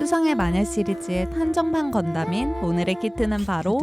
수성의 마녀 시리즈의 한정판 건담인 오늘의 키트는 바로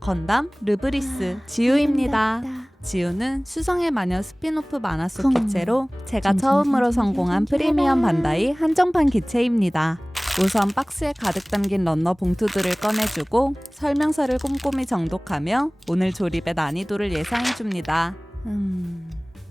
건담 르브리스 지우입니다. 지우는 수성의 마녀 스피노프 만화 속 쿵. 기체로 제가 쿵, 처음으로 성공한 프리미엄 쿵. 반다이 한정판 기체입니다. 우선 박스에 가득 담긴 런너 봉투들을 꺼내주고 설명서를 꼼꼼히 정독하며 오늘 조립의 난이도를 예상해줍니다. 음,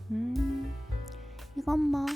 음, 이건 뭐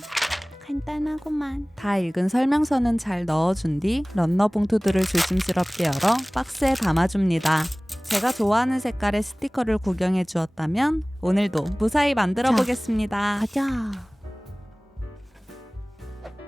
간단하구만. 다 읽은 설명서는 잘 넣어준 뒤 런너 봉투들을 조심스럽게 열어 박스에 담아줍니다. 제가 좋아하는 색깔의 스티커를 구경해 주었다면 오늘도 무사히 만들어 자, 보겠습니다. 가자.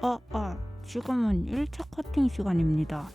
어, 어, 지금은 1차 커팅 시간입니다.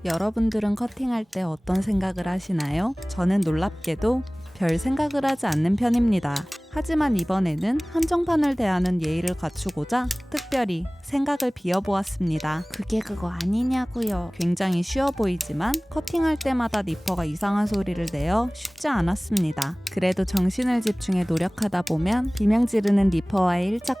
여러분들은 커팅할 때 어떤 생각을 하시나요? 저는 놀랍게도 별 생각을 하지 않는 편입니다. 하지만 이번에는 한정판을 대하는 예의를 갖추고자 특별히 생각을 비워보았습니다. 그게 그거 아니냐고요. 굉장히 쉬워 보이지만 커팅할 때마다 니퍼가 이상한 소리를 내어 쉽지 않았습니다. 그래도 정신을 집중해 노력하다 보면 비명 지르는 니퍼와의 1차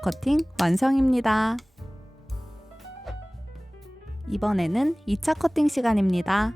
커팅 완성입니다. 이번에는 2차 커팅 시간입니다.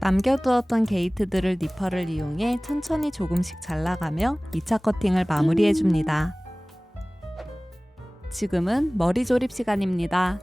남겨두었던 게이트들을 니퍼를 이용해 천천히 조금씩 잘라가며 2차 커팅을 마무리해 줍니다. 지금은 머리 조립 시간입니다.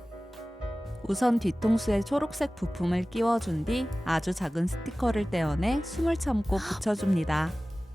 우선 뒤통수에 초록색 부품을 끼워준 뒤 아주 작은 스티커를 떼어내 숨을 참고 붙여줍니다.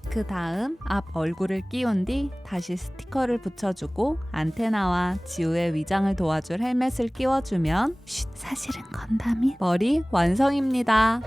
그 다음 앞 얼굴을 끼운 뒤 다시 스티커를 붙여주고 안테나와 지우의 위장을 도와줄 헬멧을 끼워주면 쉿, 사실은 건담이 머리 완성입니다.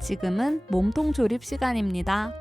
지금은 몸통 조립 시간입니다.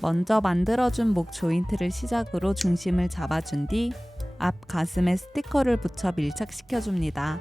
먼저 만들어준 목 조인트를 시작으로 중심을 잡아준 뒤 앞 가슴에 스티커를 붙여 밀착시켜줍니다.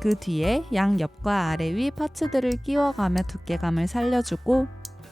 그 뒤에 양 옆과 아래 위 파츠들을 끼워가며 두께감을 살려주고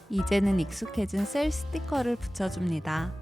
이제는 익숙해진 셀 스티커를 붙여줍니다.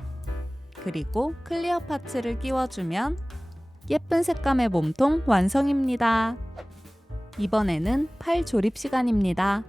그리고 클리어 파츠를 끼워주면 예쁜 색감의 몸통 완성입니다. 이번에는 팔 조립 시간입니다.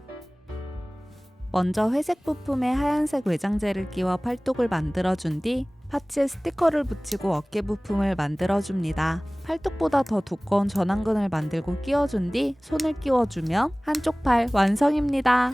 먼저 회색 부품에 하얀색 외장재를 끼워 팔뚝을 만들어준 뒤 파츠에 스티커를 붙이고 어깨 부품을 만들어줍니다. 팔뚝보다 더 두꺼운 전완근을 만들고 끼워준 뒤 손을 끼워주면 한쪽 팔 완성입니다.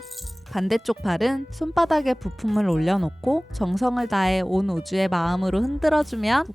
반대쪽 팔은 손바닥에 부품을 올려놓고 정성을 다해 온 우주의 마음으로 흔들어주면.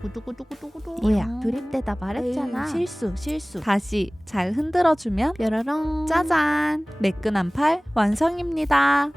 뭐야, 조립되다 말했잖아. 에이, 실수, 실수. 다시 잘 흔들어주면 뾰로롱. 짜잔! 매끈한 팔 완성입니다.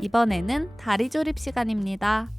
이번에는 다리 조립 시간입니다.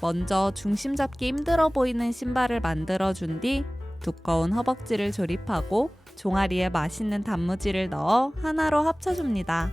먼저 중심 잡기 힘들어 보이는 신발을 만들어 준 뒤 두꺼운 허벅지를 조립하고 종아리에 맛있는 단무지를 넣어 하나로 합쳐줍니다.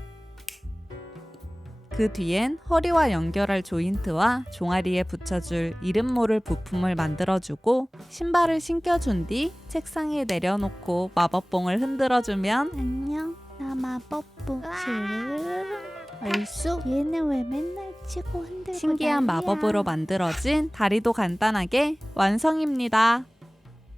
그 뒤엔 허리와 연결할 조인트와 종아리에 붙여줄 이름 모를 부품을 만들어주고 신발을 신겨준 뒤 책상에 내려놓고 마법봉을 흔들어주면 안녕. 나 마법부. 슈르르르. 얼쑤. 얘는 왜 맨날 치고 흔들고 신기한 난리야. 마법으로 만들어진 다리도 간단하게 완성입니다.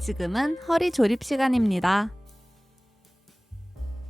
지금은 허리 조립 시간입니다.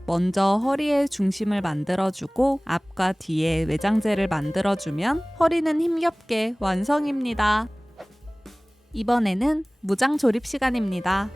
먼저 허리의 중심을 만들어주고 앞과 뒤에 외장재를 만들어주면 허리는 힘겹게 완성입니다. 이번에는 무장 조립 시간입니다.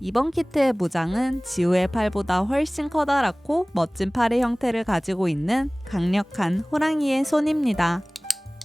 이번 키트의 무장은 지우의 팔보다 훨씬 커다랗고 멋진 팔의 형태를 가지고 있는 강력한 호랑이의 손입니다.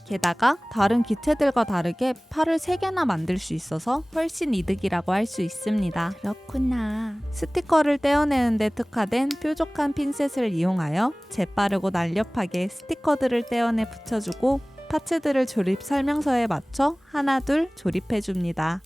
게다가 다른 기체들과 다르게 팔을 3개나 만들 수 있어서 훨씬 이득이라고 할 수 있습니다. 그렇구나. 스티커를 떼어내는데 특화된 뾰족한 핀셋을 이용하여 재빠르고 날렵하게 스티커들을 떼어내 붙여주고 파츠들을 조립 설명서에 맞춰 하나 둘 조립해줍니다.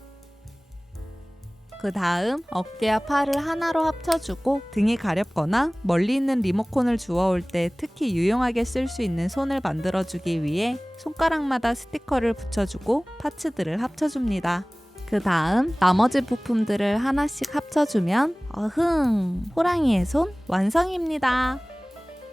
그 다음 어깨와 팔을 하나로 합쳐주고 등이 가렵거나 멀리 있는 리모컨을 주워올 때 특히 유용하게 쓸 수 있는 손을 만들어주기 위해 손가락마다 스티커를 붙여주고 파츠들을 합쳐줍니다. 그 다음 나머지 부품들을 하나씩 합쳐주면 어흥 호랑이의 손 완성입니다.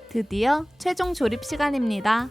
드디어 최종 조립 시간입니다.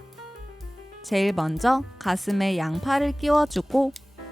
제일 먼저 가슴에 양팔을 끼워주고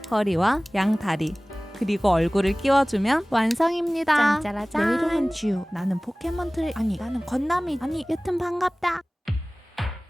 허리와 양다리 그리고 얼굴을 끼워주면 완성입니다. 짠짜라짠. 내 이름은 쥐우. 나는 포켓몬 트레 아니 나는 건담이 아니 여튼 반갑다.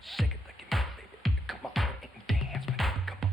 Shake it like you mean it, baby. Come on and dance with me. Come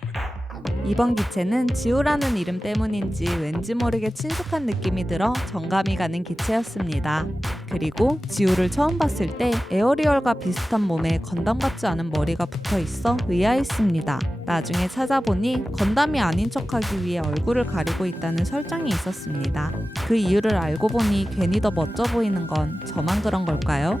on. Ah, 이번 기체는 지우라는 이름 때문인지 왠지 모르게 친숙한 느낌이 들어 정감이 가는 기체였습니다. 그리고 지우를 처음 봤을 때 에어리얼과 비슷한 몸에 건담 같지 않은 머리가 붙어 있어 의아했습니다. 나중에 찾아보니 건담이 아닌 척하기 위해 얼굴을 가리고 있다는 설정이 있었습니다. 그 이유를 알고 보니 괜히 더 멋져 보이는 건 저만 그런 걸까요?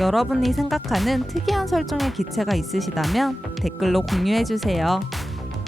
여러분이 생각하는 특이한 설정의 기체가 있으시다면 댓글로 공유해 주세요.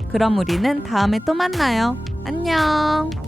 그럼 우리는 다음에 또 만나요. 안녕!